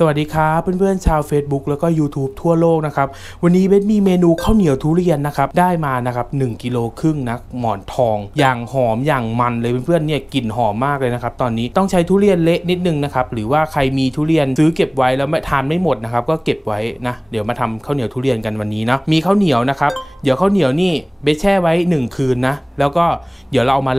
สวัสดีครับเพื่อนๆชาว Facebook แล้วก็ YouTube ทั่วโลกนะครับ วันนี้เบสมีเมนูข้าวเหนียวทุเรียนนะครับ ได้มานะครับ1กิโลครึ่งนะหมอนทอง อย่างหอมอย่างมันเลยเพื่อนๆเนี่ยกลิ่นหอมมากเลยนะครับ ตอนนี้ต้องใช้ทุเรียนเละนิดนึงนะครับ หรือว่าใครมีทุเรียนซื้อเก็บไว้แล้วไม่ทานไม่หมดนะครับ ก็เก็บไว้นะ เดี๋ยวมาทำข้าวเหนียวทุเรียนกันวันนี้นะมีข้าวเหนียวนะครับเดี๋ยวข้าวเหนียวนี่เบสแช่ไว้ 1 คืนนะแล้วก็เดี๋ยวเราเอามา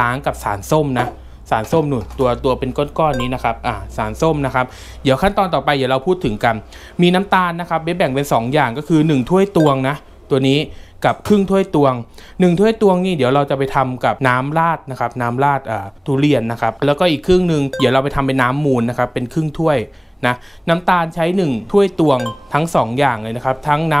ล้างกับสารส้มนะ สารส้มหนุนตัวตัวเป็นก้อนๆนี้นะครับอ่าสารส้มนะครับเดี๋ยวขั้นตอนต่อไปเดี๋ยวเราพูดถึงกัน มีน้ำตาลนะครับเบสแบ่งเป็น 2 อย่างก็คือ 1 ถ้วยตวงนะตัวนี้กับครึ่งถ้วยตวง1ถ้วยตวงนี่เดี๋ยวเราจะไปทำกับน้ำราดนะครับน้ำราดอ่าทุเรียนนะครับแล้วก็อีกครึ่งหนึ่งเดี๋ยวเราไปทำเป็นน้ำมูลนะครับเป็นครึ่งถ้วยนะน้ำตาลใช้ 1 ถ้วยตวงทั้ง 2 อย่างเลยนะครับ ทั้งน้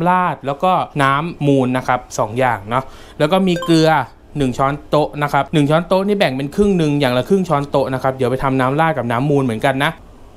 ำราดแล้วก็น้ำมูลนะครับสองอย่างเนาะแล้วก็มีเกลือ 1 ช้อนโต๊ะนะครับ1ช้อนโต๊ะนี่แบ่งเป็นครึ่งหนึ่งอย่างละครึ่งช้อนโต๊ะนะครับเดี๋ยวไปทำน้ำราดกับน้ำมูลเหมือนกันนะ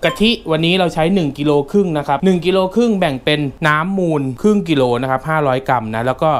กะทิวันนี้เราใช้ 1กิโลครึ่งนะครับ1กิโลครึ่งแบ่งเป็นน้ำมูลครึ่งกิโลนะครับ500 กรัมนะแล้วก็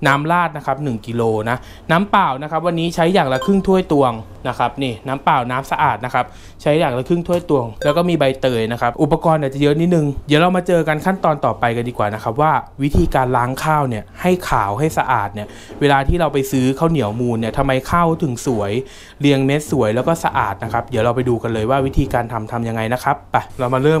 น้ำราดนะครับ1กิโลนะน้ำเปล่านะครับวันนี้ใช้อย่างละครึ่งถ้วยตวงนะครับนี่น้ำเปล่าน้ำสะอาดนะครับใช้อย่างละครึ่งถ้วยตวง แล้วก็มีใบเตยนะครับอุปกรณ์อาจจะเยอะนิดนึงเดี๋ยวเรามาเจอกันขั้นตอนต่อไปกันดีกว่านะครับว่าวิธีการล้างข้าวเนี่ยให้ขาวให้สะอาดเนี่ยเวลาที่เราไปซื้อข้าวเหนียวมูลเนี่ยทำไมข้าวถึงสวย เรียงเม็ดสวยแล้วก็สะอาดนะครับเดี๋ยวเราไปดูกันเลยว่าวิธีการทำทำยังไงนะครับไปเรามาเริ่ม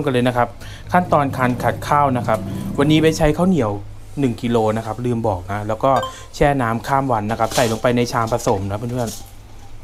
กันเลยนะครับ ขั้นตอนการขัดข้าวนะครับ วันนี้ไปใช้ข้าวเหนียว 1กิโลนะครับลืมบอกนะแล้วก็แช่น้ำข้ามวันนะครับ ใส่ลงไปในชามผสมนะเพื่อน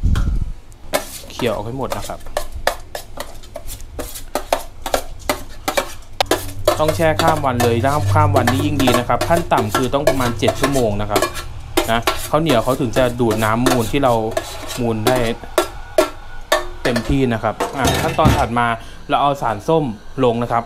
ๆเคี่ยวออกให้หมดนะครับ ต้องแช่ข้ามวันเลยถ้าข้ามวันนี้ยิ่งดีนะครับ ขั้นต่ำคือต้องประมาณ 7 ชั่วโมงนะครับนะข้าวเหนียวเขาถึงจะดูดน้ำมูลที่เรามูลได้ เต็มที่นะครับอะขั้นตอนถัดมาเราเอาสารส้มลงนะครับ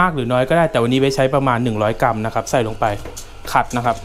มากหรือน้อยก็ได้แต่วันนี้ไปใช้ประมาณ 100 กรัมนะครับ ใส่ลงไปขัดนะครับ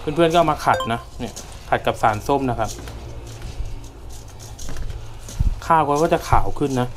เพื่อนๆก็ามาขัดนะเนี่ยขัดกับสารส้มนะครับ ข้าวก็จะขาวขึ้นนะ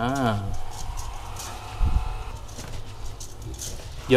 อ่า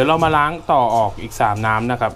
ดี๋ยวเรามาล้างต่อออกอีก 3 น้ำนะครับ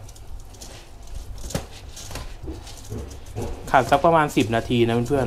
ขัดสักประมาณ 10 นาทีนะเพื่อน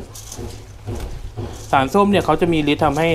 ๆสารส้มเนี่ยเขาจะมีฤทธิ์ทำให้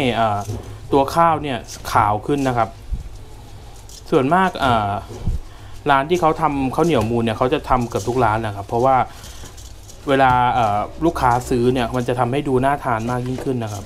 ตัวข้าวเนี่ยขาวขึ้นนะครับ ส่วนมากร้านที่เขาทำข้าวเหนียวมูลเนี่ยเขาจะทำเกือบทุกร้านนะครับ เพราะว่าเวลาลูกค้าซื้อเนี่ยมันจะทำให้ดูน่าทานมากยิ่งขึ้นนะครับ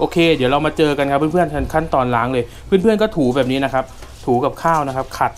โอเค เดี๋ยวเรามาเจอกันครับเพื่อนๆขั้นตอนล้างเลย เพื่อนๆก็ถูแบบนี้นะครับ ถูกับข้าวนะครับ ขัด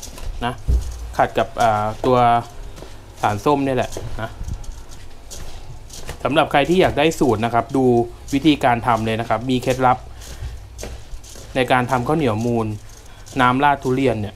นะขัดกับตัวสารส้มนี่แหละนะสำหรับใครที่อยากได้สูตรนะครับ ดูวิธีการทำเลยนะครับ มีเคล็ดลับ ในการทำข้าวเหนียวมูล น้ำราดทุเรียนเนี่ย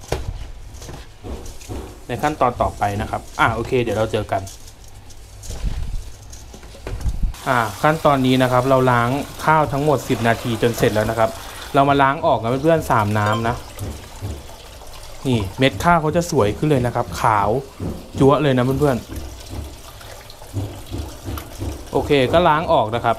ในขั้นตอนต่อไปนะครับ อะโอเค เดี๋ยวเราเจอกัน อ่าขั้นตอนนี้นะครับเราล้างข้าวทั้งหมด 10 นาทีจนเสร็จแล้วนะครับ เรามาล้างออกกันเพื่อนๆสามน้ำนะนี่เม็ดข้าวเขาจะสวยขึ้นเลยนะครับ ขาวจั๊วเลยนะเพื่อนๆโอเคก็ล้างออกนะครับ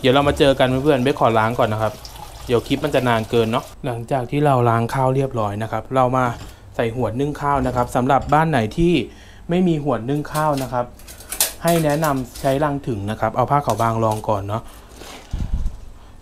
เดี๋ยวเรามาเจอกันเพื่อนๆเบสขอล้างก่อนนะครับ เดี๋ยวคลิปมันจะนานเกินเนาะหลังจากที่เราล้างข้าวเรียบร้อยนะครับ เรามาใส่หัวนึ่งข้าวนะครับสำหรับบ้านไหนที่ไม่มีหัวนึ่งข้าวนะครับ ให้แนะนำใช้รังถึงนะครับ เอาผ้าขาวบางรองก่อนเนาะ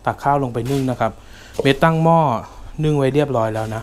ตักข้าวลงไปนึ่งนะครับเบสตั้งหม้อนึ่งไว้เรียบร้อยแล้วนะ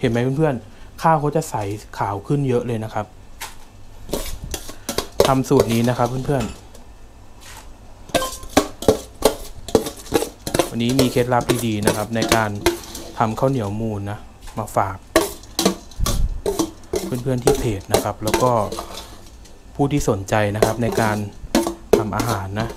เห็นไหมเพื่อนๆข้าวเขาจะใสขาวขึ้นเยอะเลยนะครับทำสูตรนี้นะครับเพื่อนๆวันนี้มีเคล็ดลับดีๆนะครับ ในการทำข้าวเหนียวมูลนะ มาฝาก เพื่อนๆที่เพจนะครับ แล้วก็ ผู้ที่สนใจนะครับในการทำอาหารนะ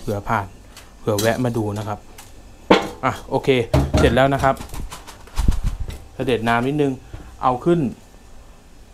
เผื่อผ่านเผื่อแวะมาดูนะครับอะโอเค เสร็จแล้วนะครับเสด็จน้ำนิดนึงเอาขึ้น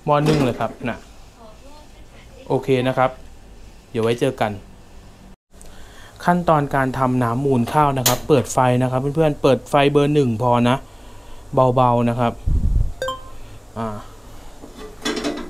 หม้อนึ่งเลยครับนะโอเคนะครับ เดี๋ยวไว้เจอกัน ขั้นตอนการทำน้ำมูลข้าวนะครับ เปิดไฟนะครับเพื่อนๆเปิดไฟเบอร์หนึ่งพอนะ เบาๆนะครับอ่า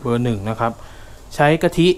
เบอร์หนึ่งนะครับ ใช้กะทิ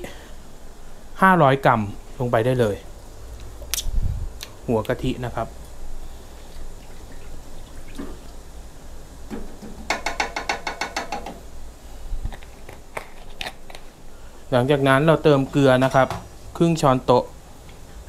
500 กรัมลงไปได้เลย หัวกะทินะครับ หลังจากนั้นเราเติมเกลือนะครับ ครึ่งช้อนโต๊ะ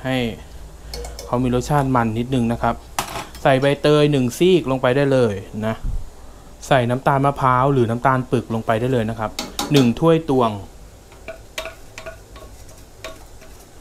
ให้เขามีรสชาติมันนิดนึงนะครับ ใส่ใบเตยหนึ่งซีกลงไปได้เลยนะ ใส่น้ำตาลมะพร้าวหรือน้ำตาลปึกลงไปได้เลยนะครับหนึ่งถ้วยตวง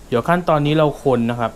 เดี๋ยวขั้นตอนนี้เราคนนะครับ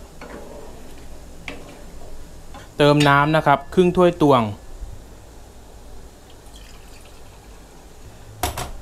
เติมน้ำนะครับ ครึ่งถ้วยตวง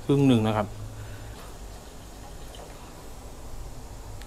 ครึ่งหนึ่งนะครับ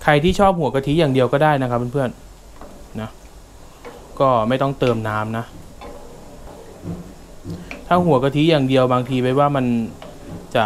ใครที่ชอบหัวกะทิอย่างเดียวก็ได้นะครับเพื่อนๆนะก็ไม่ต้องเติมน้ำนะ ถ้าหัวกะทิอย่างเดียวบางทีไปว่ามันจะ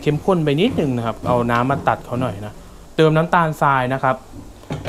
เข้มข้นไปนิดนึงนะครับ เอาน้ำมาตัดเขาหน่อยนะ ติมน้ำตาลทรายนะครับ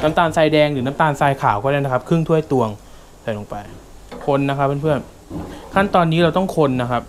น้ำตาลทรายแดงหรือน้ำตาลทรายขาวก็ได้นะครับ ครึ่งถ้วยตวงใส่ลงไป คนนะครับเพื่อนๆขั้นตอนนี้เราต้องคนนะครับ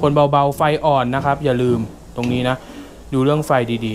คนเบาๆไฟอ่อนนะครับ อย่าลืมตรงนี้นะ ดูเรื่องไฟดี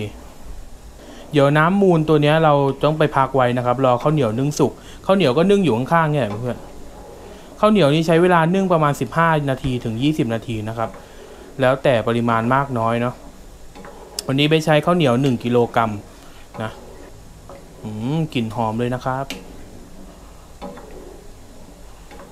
ๆ เดี๋ยวน้ำมูลตัวนี้เราต้องไปพักไว้นะครับ รอข้าวเหนียวนึ่งสุกข้าวเหนียวก็นึ่งอยู่ข้างๆเนี่ยเพื่อนข้าวเหนียวนี่ใช้เวลานึ่งประมาณ 15 นาทีถึง 20 นาทีนะครับ แล้วแต่ปริมาณมากน้อยเนาะวันนี้ไปใช้ข้าวเหนียว 1 กิโลกรัม นะอืมกลิ่นหอมเลยนะครับ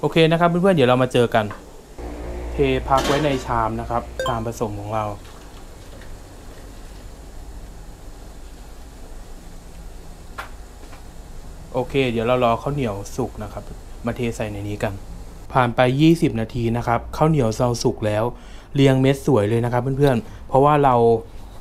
โอเคนะครับเพื่อนๆเดี๋ยวเรามาเจอกัน เทพักไว้ในชามนะครับชามผสมของเราโอเค เดี๋ยวเรารอข้าวเหนียวสุกนะครับ มาเทใส่ในนี้กัน ผ่านไป 20 นาทีนะครับข้าวเหนียวเราสุกแล้ว เรียงเม็ดสวยเลยนะครับเพื่อนๆ เพราะว่าเรา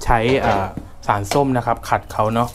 ใช้อ่า สารส้มนะครับ ขัดเขาเนาะ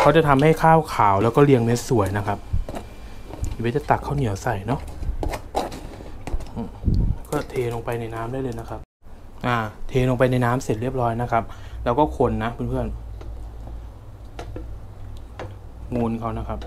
เขาจะทำให้ข้าวขาวแล้วก็เรียงเม็ดสวยนะครับเดี๋ยวจะตักข้าวเหนียวใส่เนาะก็เทลงไปในน้ำได้เลยนะครับ อ่า เทลงไปในน้ำเสร็จเรียบร้อยนะครับ แล้วก็คนนะเพื่อนๆมูนเขานะครับ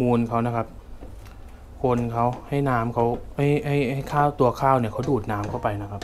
มูลเขานะครับ นเขาให้น้ำเขาให้ให้ให้ข้าวตัวข้าวเนี่ยเขาดูดน้ำเข้าไปนะครับ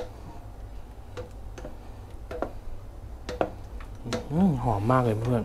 อหอมมากเลยเพื่อน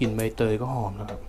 กลิ่นใบเตยก็หอมนะครับ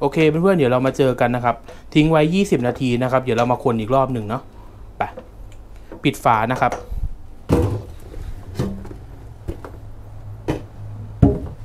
โอเคเพื่อนๆเดี๋ยวเรามาเจอกันนะครับ ทิ้งไว้ 20 นาทีนะครับ เดี๋ยวเรามาคนอีกรอบหนึ่งเนาะไปปิดฝานะครับ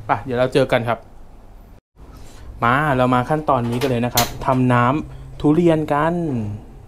ไปเดี๋ยวเราเจอกันครับ มาเรามาขั้นตอนนี้กันเลยนะครับทำน้ำ ทุเรียนกัน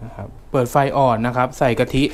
นะครับเปิดไฟอ่อนนะครับ ใส่กะทิ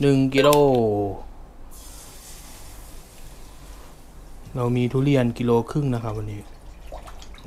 หนึ่งกิโลเรามีทุเรียนกิโลครึ่งนะครับ วันนี้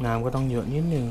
น้ำก็ต้องเยอะนิดหนึ่ง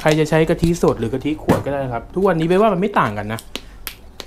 ใครจะใช้กะทิสดหรือกะทิขวดก็ได้นะครับ ทุกวันนี้ไปว่ามันไม่ต่างกันนะ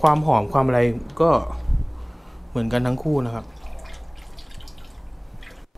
ความหอมความอะไรก็เหมือนกันทั้งคู่นะครับ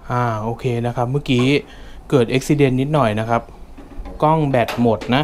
อ่าโอเคนะครับ เมื่อกี้ เกิดอุบิเหตุนิดหน่อยนะครับ กล้องแบตหมดนะ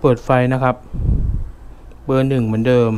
เปิดไฟนะครับ เบอร์หนึ่งเหมือนเดิม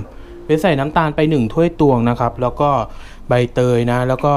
ไปใส่น้ำตาลไปหนึ่งถ้วยตวงนะครับ แล้วก็ใบเตยนะ แล้วก็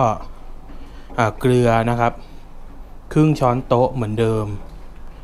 เกลือนะครับ ครึ่งช้อนโต๊ะเหมือนเดิม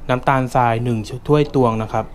น้ำตาลทรายหนึ่งถ้วยตวงนะครับ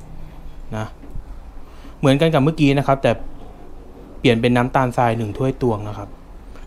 นะเหมือนกันกับเมื่อกี้นะครับ แต่เปลี่ยนเป็นน้ำตาลทรายหนึ่งถ้วยตวงนะครับ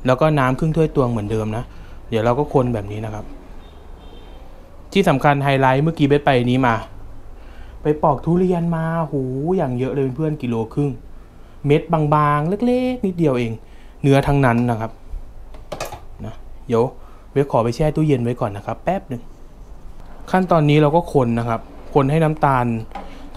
แล้วก็น้ำครึ่งถ้วยตวงเหมือนเดิมนะ เดี๋ยวเราก็คนแบบนี้นะครับ ที่สำคัญไฮไลท์เมื่อกี้เบสไปนี้มา ไปปอกทุเรียนมาหูอย่างเยอะเลยเพื่อนกิโลครึ่ง เม็ดบางๆ เล็กๆ นิดเดียวเอง เนื้อทั้งนั้นนะครับนะเดี๋ยวเบสขอไปแช่ตู้เย็นไว้ก่อนนะครับ แป๊บหนึ่งขั้นตอนนี้เราก็คนนะครับ คนให้น้ำตาล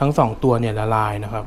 ทั้งสองตัวเนี่ยละลายนะครับ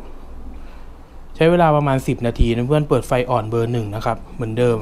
ใช้เวลาประมาณ 10 นาทีนะเพื่อนเปิดไฟอ่อนเบอร์หนึ่งนะครับ เหมือนเดิม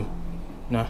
นะ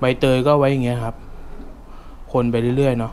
ใบเตยก็ไว้อย่างเงี้ยครับ คนไปเรื่อยๆเนาะ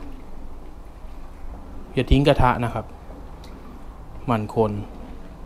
อย่าทิ้งกระทะนะครับมันคน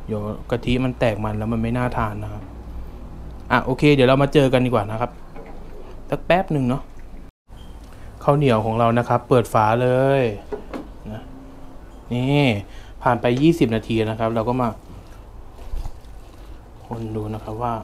เดี๋ยวกะทิมันแตกมันแล้วมันไม่น่าทานนะครับอะโอเค เดี๋ยวเรามาเจอกันดีกว่านะครับสักแป๊บหนึ่งเนาะข้าวเหนียวของเรานะครับ เปิดฝาเลยนะนี่ผ่านไป 20 นาทีนะครับ เราก็มา คนดูนะครับว่า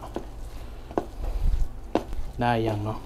ได้ยังเนาะ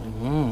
อืม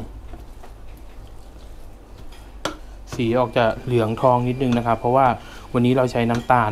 สีออกจะเหลืองทองนิดนึงนะครับ เพราะว่าวันนี้เราใช้น้ำตาล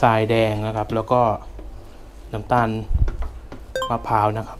ทรายแดงนะครับ แล้วก็น้ำตาลมะพร้าวนะครับ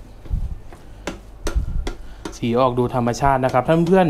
สีออกดูธรรมชาตินะครับท่านเพื่อน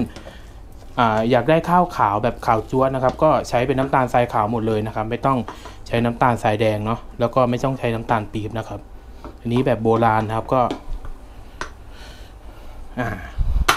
ออยากได้ข้าวขาวแบบขาวจ้วนนะครับ ก็ใช้เป็นน้ำตาลทรายขาวหมดเลยนะครับ ไม่ต้องใช้น้ำตาลทรายแดงเนาะแล้วก็ไม่ต้องใช้น้ำตาลปี๊บนะครับ อันนี้แบบโบราณนะครับก็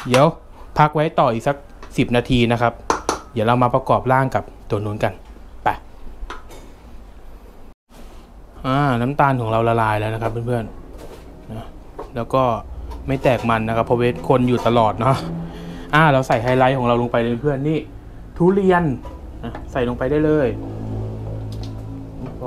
เดี๋ยวพักไว้ต่ออีกสักสิบนาทีนะครับ เดี๋ยวเรามาประกอบร่างกับตัวนู้นกันไปอ่าน้ำตาลของเราละลายแล้วนะครับเพื่อนๆนะแล้วก็ไม่แตกมันนะครับเพราะเวทคนอยู่ตลอดเนาะอ่าเราใส่ไฮไลท์ของเราลงไปเลยเพื่อนนี่ทุเรียนนะใส่ลงไปได้เลย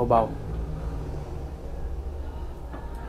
เบาๆ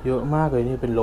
เยอะมากเลยนี่เป็นโล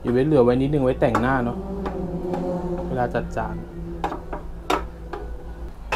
อยู่เว้นเหลือไว้นิดนึงไว้แต่งหน้าเนาะ ลาจัดจาน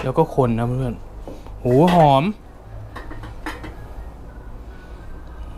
แล้วก็คนนะเพื่อนๆหูหอม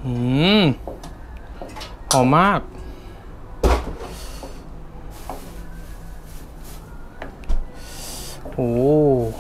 อืม หอมมาก โอ้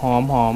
หอมหอม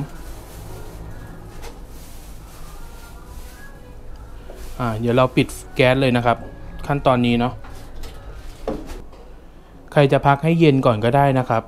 อ่า เดี๋ยวเราปิดแก๊สเลยนะครับ ขั้นตอนนี้เนาะ ใครจะพักให้เย็นก่อนก็ได้นะครับ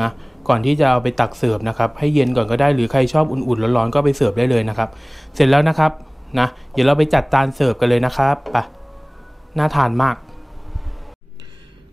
นะก่อนที่จะเอาไปตักเสิร์ฟนะครับ ให้เย็นก่อนก็ได้หรือใครชอบอุ่นๆร้อนๆก็ไปเสิร์ฟได้เลยนะครับ เสร็จแล้วนะครับนะเดี๋ยวเราไปจัดจานเสิร์ฟกันเลยนะครับไปน่าทานมาก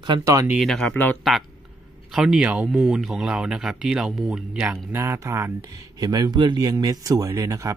ขั้นตอนนี้นะครับ เราตักข้าวเหนียวมูลของเรานะครับ ที่เรามูลอย่างน่าทาน เห็นไหมเพื่อนเรียงเม็ดสวยเลยนะครับ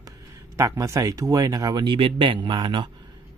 ตักมาใส่ถ้วยนะครับ วันนี้เบสแบ่งมาเนาะ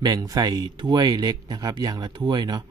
แบ่งใส่ถ้วยเล็กนะครับ อย่างละถ้วยเนาะ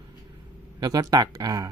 แล้วก็ตักอ่า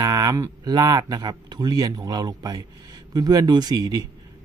น้ำราดนะครับ ทุเรียนของเราลงไป เพื่อนๆดูสีดิ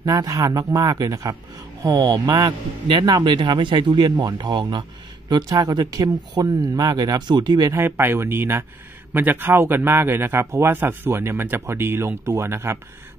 น่าทานมากๆเลยนะครับหอมมากแนะนำเลยนะครับ ให้ใช้ทุเรียนหมอนทองเนาะรสชาติเขาจะเข้มข้นมากเลยนะครับ สูตรที่เบสให้ไปวันนี้นะ มันจะเข้ากันมากเลยนะครับ เพราะว่าสัดส่วนเนี่ยมันจะพอดีลงตัวนะครับ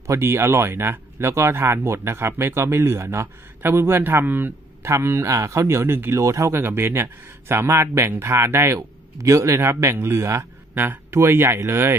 พอดีอร่อยนะ แล้วก็ทานหมดนะครับ ไม่ก็ไม่เหลือเนาะถ้าเพื่อนๆทำทำข้าวเหนียวหนึ่งกิโลเท่ากันกับเบสเนี่ย สามารถแบ่งทานได้เยอะเลยนะครับ แบ่งเหลือ นะถ้วยใหญ่เลย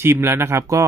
ชิมแล้วนะครับก็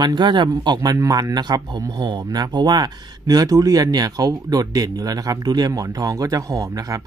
มันก็จะออกมันๆนะครับหอมๆนะ เพราะว่าเนื้อทุเรียนเนี่ยเขาโดดเด่นอยู่แล้วนะครับ ทุเรียนหมอนทองก็จะหอมนะครับ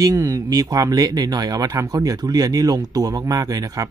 ยิ่งมีความเละหน่อยๆเอามาทำข้าวเหนียวทุเรียนนี่ลงตัวมากๆเลยนะครับ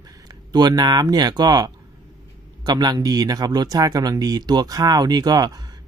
ตัวน้ำเนี่ยก็กำลังดีนะครับรสชาติกำลังดี ตัวข้าวนี่ก็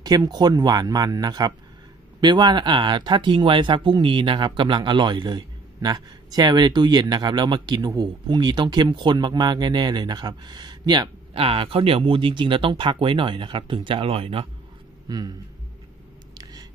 เข้มข้นหวานมันนะครับเบว่าอ่าถ้าทิ้งไว้สักพรุ่งนี้นะครับกำลังอร่อยเลย นะแช่ไว้ในตู้เย็นนะครับ แล้วมากินโอ้โหพรุ่งนี้ต้องเข้มข้นมากๆแน่ๆเลยนะครับ เนี่ยอ่าข้าวเหนียวมูลจริงๆแล้วต้องพักไว้หน่อยนะครับ ถึงจะอร่อยเนาะอืม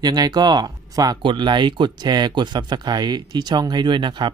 ยังไงก็ฝากกดไลค์กดแชร์กด Subscribe ที่ช่องให้ด้วยนะครับ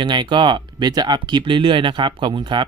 ยังไงก็เบสจะอัพคลิปเรื่อยๆนะครับขอบคุณครับ